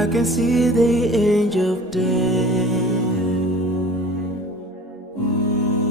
I can see the angel of death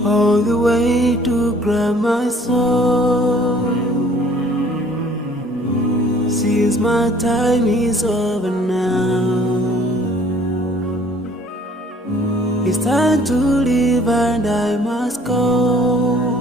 all the way to grab my soul. Since my time is over now, it's time to leave and I must go.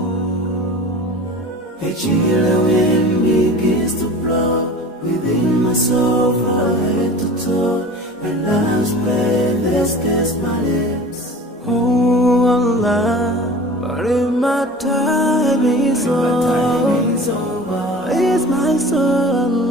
Chill wind begins to blow within my soul from head to toe, and love's breathless kiss my lips. Oh Allah, but if my time is over, it's my soul,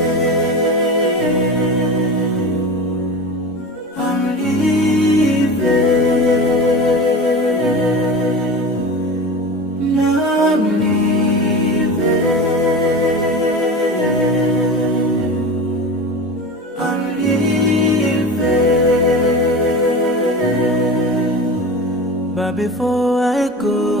But before I go,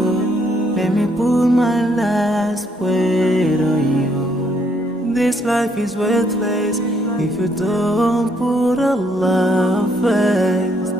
let me put my last word on you. This life is worthless if you don't put Allah first.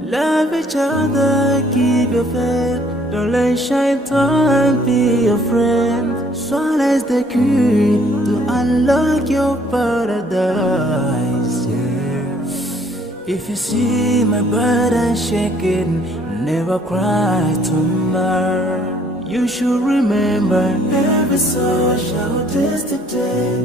Love each other, keep your faith. Don't let shaitan be your friend. Swallow the key to unlock your paradise. Yeah. If you see my burden shaking, never cry tomorrow. You should remember every soul shall taste the day.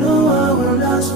No one will last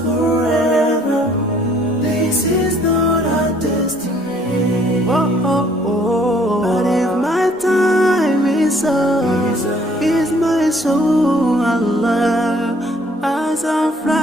Allah. As I'm flying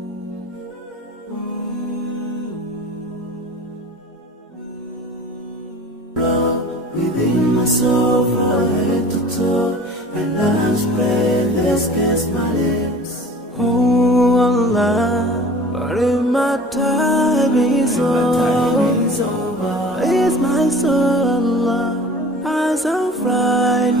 Within my soul, from head to toe, and love's breathless kiss my lips. Oh Allah, but if my time is over, it's my soul, Allah, as I'm flying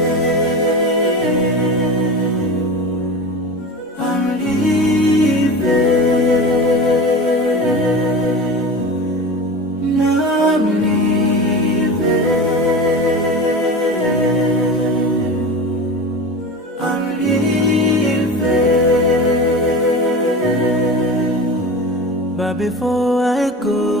But before I go,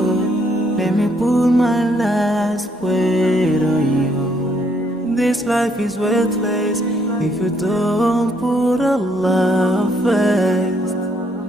let me put my last word on you. This life is worthless if you don't put Allah first.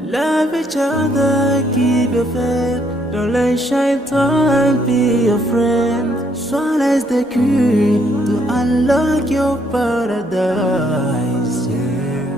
Love each other, keep your faith. Don't let shaitan be your friend. Swallow the key to unlock your paradise. Yeah.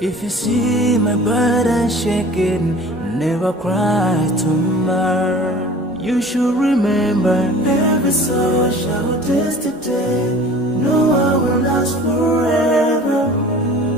If you see my burden shaking, never cry tomorrow. You should remember every soul shall taste the day. No one will last forever.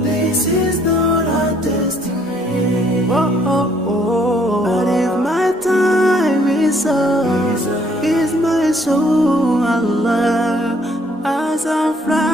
This is not our destiny. Oh, oh, oh. But if my time is up, is my soul, Allah, as I fly.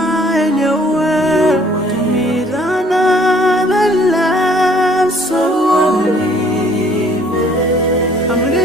Tanrı